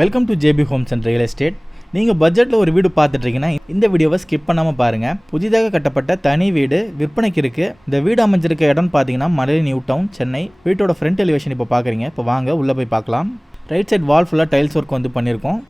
Welcome to JP homes and real estate நீங்கள் பட்ஜெட்டில் ஒரு வீடு பார்த்துட்ருக்கீங்கன்னா இந்த வீடியோவை ஸ்கிப் பண்ணாமல் பாருங்கள் புதிதாக கட்டப்பட்ட தனி வீடு விற்பனைக்கு இருக்குது இந்த வீடு அமைஞ்சிருக்க இடம் பார்த்தீங்கன்னா மதுரை நியூ டவுன் சென்னை. வீட்டோட ஃப்ரண்ட் எலிவேஷன் இப்போ பார்க்குறீங்க. இப்போ வாங்க உள்ளே போய் பார்க்கலாம். ரைட் சைட் வால் ஃபுல்லாக டைல்ஸ் ஒர்க் வந்து பண்ணியிருக்கோம்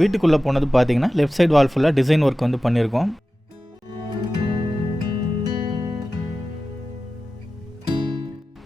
வீட்டுக்குள்ளே போனது பார்த்தீங்கன்னா லெஃப்ட் சைடு வால் ஃபுல்லாக டிசைன் ஒர்க் வந்து பண்ணியிருக்கோம்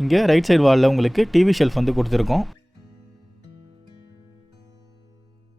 இங்கே ரைட் சைடு வாலில் உங்களுக்கு டிவி ஷெல்ஃப் வந்து கொடுத்துருக்கோம்.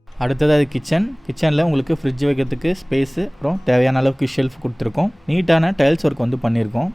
அடுத்தது அது கிச்சன் கிச்சனில் உங்களுக்கு ஃப்ரிட்ஜ் வைக்கிறதுக்கு ஸ்பேஸு அப்புறம் தேவையான அளவுக்கு ஷெல்ஃப் கொடுத்துருக்கோம். நீட்டான டைல்ஸ் ஒர்க் வந்து பண்ணியிருக்கோம்.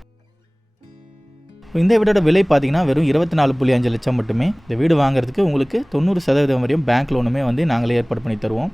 இந்த வீடோட விலை பார்த்தீங்கன்னா வெறும் இருபத்தி நாலு புள்ளி அஞ்சு லட்சம் மட்டுமே. இந்த வீடு வாங்குறதுக்கு உங்களுக்கு தொண்ணூறு சதவீதம் வரையும் பேங்க் லோனுமே வந்து நாங்களே ஏற்பாடு பண்ணி தருவோம்.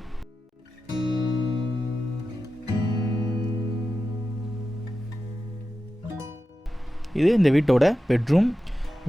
இது இந்த வீட்டோட பெட்ரூம்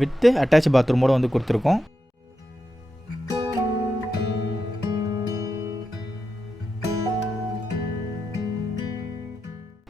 வித்து அட்டாச் பாத்ரூமோட வந்து கொடுத்துருக்கோம்.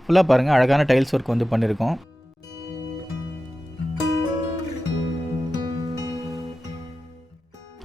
ஃபுல்லாக பாருங்கள் அழகான டைல்ஸ் ஒர்க் வந்து பண்ணியிருக்கோம்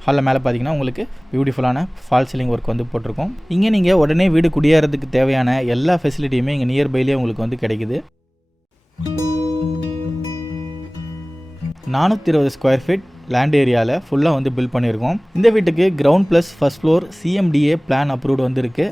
ஹாலில் மேலே பார்த்தீங்கன்னா உங்களுக்கு பியூட்டிஃபுல்லான ஃபால் சீலிங் ஒர்க் வந்து போட்டிருக்கோம். இங்கே நீங்கள் உடனே வீடு குடியேறதுக்கு தேவையான எல்லா ஃபெசிலிட்டியுமே இங்கே நியர்பைலேயே உங்களுக்கு வந்து கிடைக்குது. நானூற்றி இருபது ஸ்கொயர் ஃபீட் லேண்ட் ஏரியாவில் ஃபுல்லாக வந்து பில்ட் பண்ணியிருக்கோம். இந்த வீட்டுக்கு ground plus first floor CMDA plan approved வந்துருக்கு.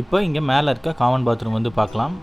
இப்போ இங்கே மேலே இருக்க காமன் பாத்ரூம் வந்து பார்க்கலாம்.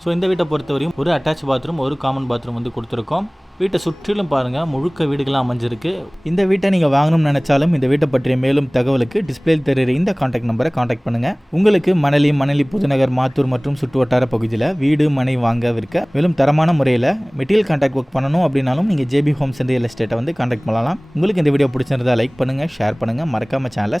ஸோ இந்த வீட்டை பொறுத்தவரையும் ஒரு அட்டாச் பாத்ரூம் ஒரு காமன் பாத்ரூம் வந்து கொடுத்துருக்கோம். வீட்டை சுற்றிலும் பாருங்கள் முழுக்க வீடுகளாக அமைஞ்சிருக்கு. இந்த வீட்டை நீங்கள் வாங்கணும்னு நினச்சாலும் இந்த வீட்டை பற்றிய மேலும் தகவலுக்கு டிஸ்பிளேயில் தெரியுற இந்த காண்டாக்ட் நம்பரை காண்டாக்ட் பண்ணுங்கள் உங்களுக்கு மணலி மணலி புதுநகர் மாத்தூர் மற்றும் சுற்றுவட்டார பகுதியில் வீடு மனை வாங்க விற்க மேலும் தரமான முறையில் மெட்டீரியல் காண்டாக்ட் ஒர்க் பண்ணணும் அப்படின்னாலும் நீங்கள் ஜேபி ஹோம்ஸ் அண்ட் ரியல் எஸ்டேட்டை வந்து காண்டாக்ட் பண்ணலாம். உங்களுக்கு இந்த வீடியோ பிடிச்சிருந்தா லைக் பண்ணுங்கள் ஷேர் பண்ணுங்கள் மறக்காம சேனலை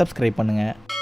சப்ஸ்கிரைப் பண்ணுங்கள்